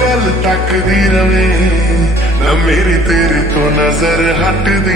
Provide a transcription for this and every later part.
ਵੱਲ ਤੱਕਦੀ ਰਵੇ, ਨਾ ਮੇਰੀ ਤੇਰੇ ਤੋਂ ਨਜ਼ਰ ਹਟਦੀ।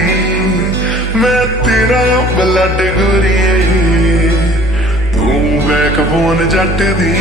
ਮੈਂ ਤੇਰਾ ਬਲੱਡ ਗੋਰੀਏ, ਤੂੰ ਬੈਕਬੋਨ ਜੱਟ ਦੀ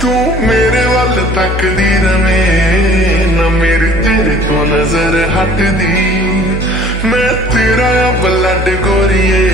ਤੂੰ ਮੇਰੇ ਵੱਲ ਤੱਕਦੀ ਰਵੇ, ਨਾ ਮੇਰੀ ਤੇਰੇ ਤੋਂ ਨਜ਼ਰ ਹਟਦੀ। ਮੈਂ ਤੇਰਾ ਬਲੱਡ ਗੋਰੀਏ,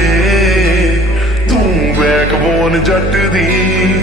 ਤੂੰ ਬੈਕਬੋਨ ਜੱਟ ਦੀ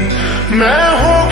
ਮੈਂ ਹੋ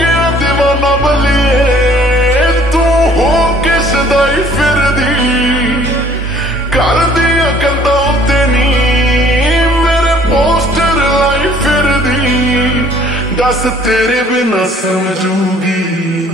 ਦੱਸ ਤੇਰੇ ਬਿਨਾ ਸਮਝੂਗੀ।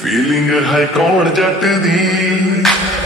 ਫੀਲਿੰਗ ਹੈ ਕੌਣ ਜੱਟ ਦੀ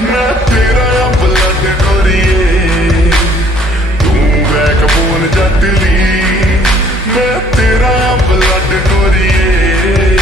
ਮੈਂ ਤੇਰਾ ਬਲੱਡ ਗੋਰੀਏ ਤੂੰ ਬੈਕਬੋਨ ਜੱਟ ਦੀ ਮੈਂ ਤੇਰਾ ਬਲੱਡ ਗੋਰੀਏ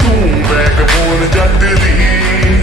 ਤੂੰ ਬੈਕਬੋਨ ਜੱਟ ਦੀ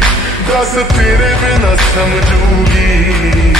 ਦੱਸ ਤੇਰੇ ਬਿਨਾ ਸਮਝੂਗੀ।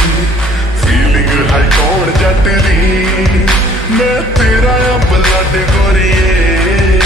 ਫੀਲਿੰਗ ਹੈ ਕੌਣ ਜੱਟ ਦੀ ਮੈਂ ਤੇਰਾ ਬਲੱਡ ਗੋਰੀਏ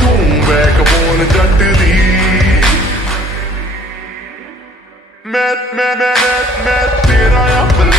ਤੂੰ ਬੈਕਬੋਨ ਜੱਟ ਦੀ। ਮੈਂ ਮੈਂ ਮੈਂ, ਮੈਂ- ਮੈਂ ਤੇਰਾ ਬਲੱਡ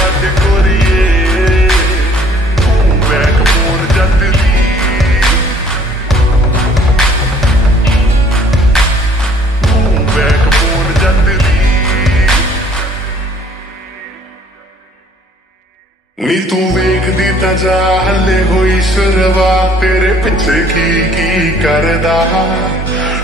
ਵੇਖਦੀ ਤਾਂ ਜਾ ਹੱਲੇ ਹੋਈ ਸ਼ੁਰੂਆਤ ਤੇਰੇ ਪਿੱਛੇ ਕੀ ਕੀ ਕਰਦਾ?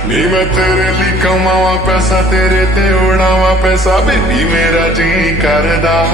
ਨੀ ਮੈਂ ਤੇਰੇ ਲਈ ਕਮਾਵਾਂ ਪੈਸਾ, ਤੇਰੇ ਤੇ ਉਡਾਵਾਂ ਪੈਸਾ, ਬੇਬੀ ਮੇਰਾ ਜੀ ਕਰਦਾ।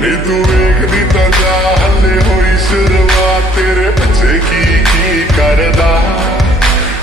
ਨੀ ਤੂੰ ਵੇਖਦੀ ਤਾਂ ਜਾ ਹੱਲੇ ਹੋਈ ਸ਼ੁਰੂਆਤ ਤੇਰੇ ਪਿੱਛੇ ਕੀ ਕੀ ਕਰਦਾ?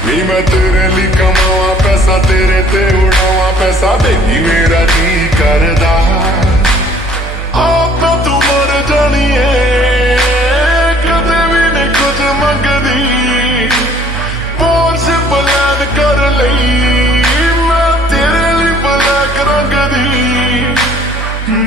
ਨੀ ਮੈਂ ਤੇਰੇ ਲਈ ਕਮਾਵਾਂ ਪੈਸਾ, ਤੇਰੇ ਤੇ ਉਡਾਵਾਂ ਪੈਸਾ, ਬੇਬੀ ਮੇਰਾ ਜੀ ਕਰਦਾ।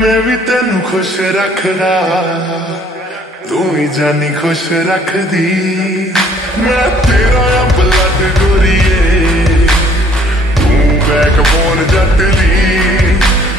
ਮੈਂ ਵੀ ਤੈਨੂੰ ਖੁਸ਼ ਰੱਖਦਾ। ਤੂੰ ਹੀ ਜਾਨੀ ਖੁਸ਼ ਰੱਖਦੀ। ਮੈਂ ਤੇਰਾ ਆ ਬਲੱਡ ਗੋਰੀਏ ਤੂੰ ਬੈਕਬੋਨ ਜੱਟ ਦੀ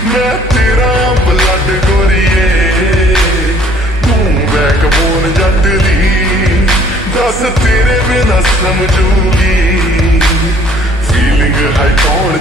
ਮੈਂ ਤੇਰਾ ਆ ਬਲੱਡ ਗੋਰੀਏ ਤੂੰ ਬੈਕਬੋਨ ਜੱਟ ਦੀ ਦੱਸ ਤੇਰੇ ਬਿਨਾ ਸਮਝੂਗੀ। ਫੀਲਿੰਗ ਹਾਈ ਕੌਣ